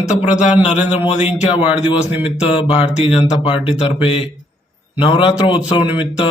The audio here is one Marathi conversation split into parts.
पंतप्रधान नरेंद्र मोदींच्या वाढदिवस निमित्त भारतीय जनता पार्टीतर्फे नवरात्र उत्सव निमित्त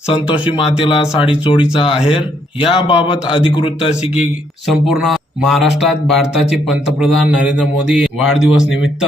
संतोषी मातेला साडी चोळीचा आहेर. याबाबत अधिकृत अशी की संपूर्ण महाराष्ट्रात भारताचे पंतप्रधान नरेंद्र मोदी वाढदिवस निमित्त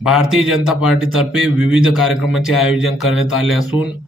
भारतीय जनता पार्टीतर्फे विविध कार्यक्रमांचे आयोजन करण्यात आले असून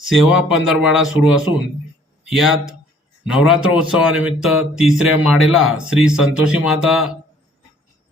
सेवा पंधरवाडा सुरू असून यात नवरात्र उत्सवानिमित्त तिसऱ्या माडेला श्री संतोषी माता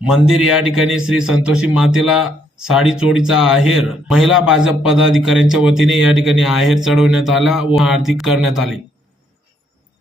मंदिर या ठिकाणी श्री संतोषी मातेला साडी चोडीचा आहेर महिला भाजप पदाधिकाऱ्यांच्या वतीने या ठिकाणी आहेर चढवण्यात आला व आरती करण्यात आली.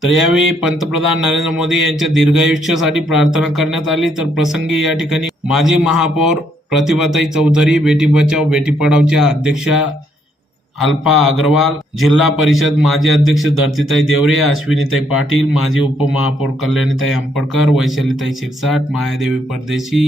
तर यावेळी पंतप्रधान नरेंद्र मोदी यांच्या दीर्घायुष्यासाठी प्रार्थना करण्यात आली. तर प्रसंगी या ठिकाणी माजी महापौर प्रतिभाताई चौधरी बेटी बचाव बेटी पढावच्या अध्यक्षा अल्पा अग्रवाल जिल्हा परिषद माजी अध्यक्ष धरतीताई देवरे अश्विनीताई पाटील माजी उपमहापौर कल्याणीताई अंपडकर वैशालीताई शिरसाट मायादेवी परदेशी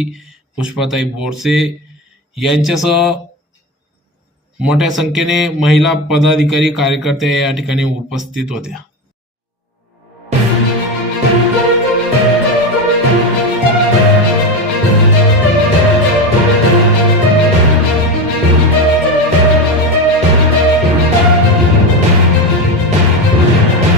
पुष्पाताई बोरसे यांच्यासह मोठ्या संख्येने महिला पदाधिकारी कार्यकर्ते या ठिकाणी उपस्थित होत्या.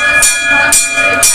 Thank.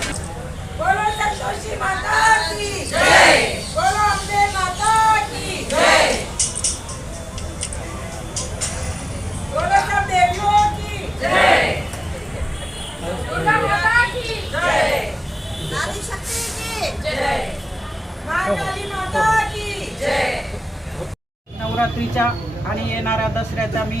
नवरात्रीच्या आणि येणाऱ्या दसऱ्याच्या मी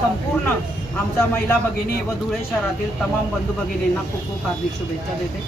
संपूर्ण आमच्या महिला भगिनी व धुळे शहरातील तमाम बंधू भगिनींना खूप खूप हार्दिक शुभेच्छा देते.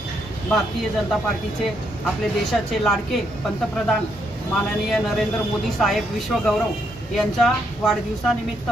भारतीय जनता पार्टीचे आपले देशाचे लाडके पंतप्रधान माननीय नरेंद्र मोदी साहेब विश्वगौरव यांच्या वाढदिवसानिमित्त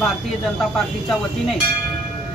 भारतीय जनता पार्टीच्या वतीने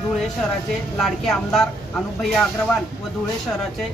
धुळे शहराचे लाडके आमदार अनुभैया अग्रवाल व धुळे शहराचे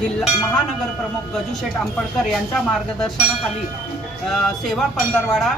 जिल्हा महानगर प्रमुख गजूशेठ आंबडकर यांच्या मार्गदर्शनाखाली सेवा पंधरवाडा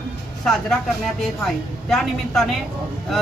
साजरा करण्यात येत आहे. त्यानिमित्ताने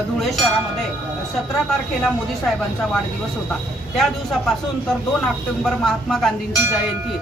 धुळे शहरामध्ये सतरा तारखेला मोदी साहेबांचा वाढदिवस होता. त्या दिवसापासून तर दोन ऑक्टोंबर महात्मा गांधींची जयंती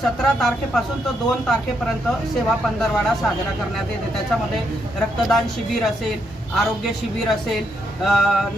सतरा तारखेपासून तर दोन तारखेपर्यंत सेवा पंधरवाडा साजरा करण्यात येते. त्याच्यामध्ये रक्तदान शिबिर असेल आरोग्य शिबिर असेल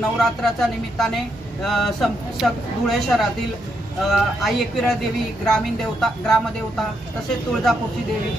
नवरात्राच्या निमित्ताने सं स धुळे शहरातील आई एकविरा देवी ग्रामीण देवता ग्रामदेवता तसेच तुळजापूरची देवी.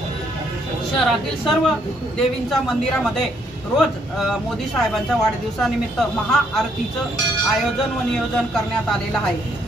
शहरातील सर्व देवींच्या मंदिरामध्ये रोज मोदी साहेबांच्या वाढदिवसानिमित्त महाआरतीचं आयोजन व नियोजन करण्यात आलेलं आहे.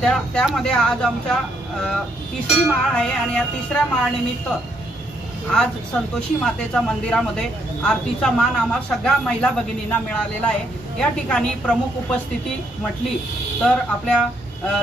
त्या त्यामध्ये आज आमच्या तिसरी माळ आहे आणि या तिसऱ्या माळनिमित्त आज संतोषी मातेच्या मंदिरामध्ये आरतीचा मान आम्हा सगळ्या महिला भगिनींना मिळालेला आहे. या ठिकाणी प्रमुख उपस्थिती म्हटली तर आपल्या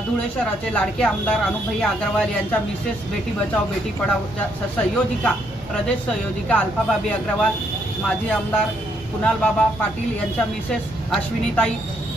धुळे शहराचे लाडके आमदार अनुभई अग्रवाल यांच्या मिसेस बेटी बचाव बेटी पढावच्या स- संयोजिका प्रदेश संयोजिका अल्फाबाबी अग्रवाल माजी आमदार कुणाल बाबा पाटील यांच्या मिसेस अश्विनीताई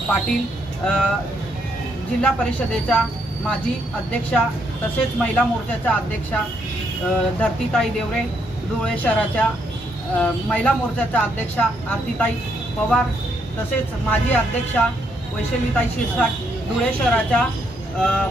पाटील जिल्हा परिषदेच्या माजी अध्यक्षा तसेच महिला मोर्चाच्या अध्यक्षा धरतीताई देवरे धुळे शहराच्या महिला मोर्चाच्या अध्यक्षा आरतीताई पवार तसेच माजी अध्यक्षा वैशलीताई शिरसाट धुळे शहराच्या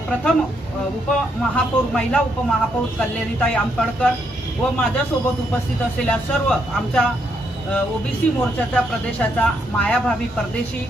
प्रथम उपमहापौर महिला उपमहापौर कल्याणीताई आंबेडकर व माझ्यासोबत उपस्थित असलेल्या सर्व आमच्या ओबीसी मोर्चाच्या प्रदेशाचा मायाभावी परदेशी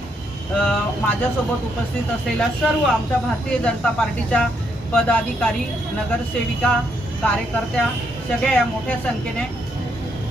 माझ्यासोबत उपस्थित असलेल्या सर्व आमच्या भारतीय जनता पार्टीच्या पदाधिकारी नगरसेविका कार्यकर्त्या सगळ्या या मोठ्या संख्येने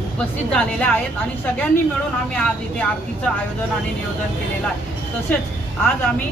उपस्थित झालेल्या आहेत आणि सगळ्यांनी मिळून आम्ही आज इथे आरतीचं आयोजन आणि नियोजन केलेलं आहे. तसेच आज आम्ही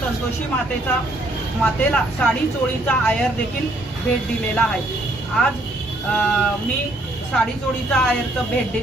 संतोषी मातेचा मातेला साडी चोळीचा आयर देखील भेट दिलेला आहे. आज मी साडी चोळीचा आयरचं भेट दे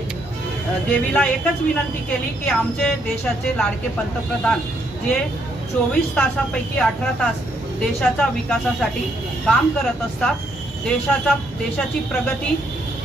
देवीला एकच विनंती केली की आमचे देशाचे लाडके पंतप्रधान जे चोवीस तासापैकी अठरा तास देशाच्या विकासासाठी काम करत असतात देशाचा देशाची प्रगती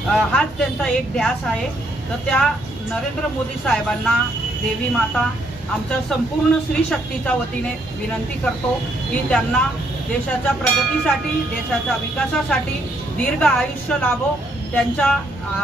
हाच त्यांचा एक ध्यास आहे. तर त्या नरेंद्र मोदी साहेबांना देवी माता आमच्या संपूर्ण स्त्री शक्तीच्या वतीने विनंती करतो की त्यांना देशाच्या प्रगतीसाठी देशाच्या विकासासाठी दीर्घ आयुष्य लाभो. त्यांच्या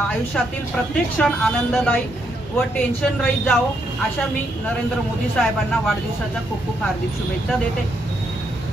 आयुष्यातील प्रत्येक क्षण आनंददायी व टेन्शन रहित जावो. अशा मी नरेंद्र मोदी साहेबांना वाढदिवसाच्या खूप खूप हार्दिक शुभेच्छा देते.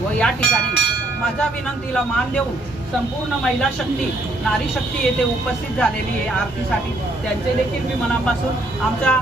व या ठिकाणी माझ्या विनंतीला मान देऊन संपूर्ण महिला शक्ती नारी शक्ती येथे उपस्थित झालेली आहे. आरतीसाठी त्यांचे देखील मी मनापासून आमच्या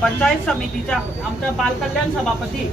पंचायत समितीच्या आमच्या बालकल्याण सभापती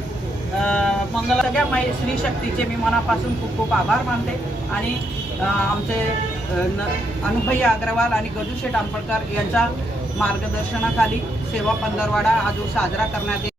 मंगला सगळ्या मै श्री शक्तीचे मी मनापासून खूप खूप आभार मानते. आणि आमचे अ, न अग्रवाल आणि गजू शेठ आंबेडकर यांच्या मार्गदर्शनाखाली सेवा पंधरवाडा आज साजरा करण्यात येईल.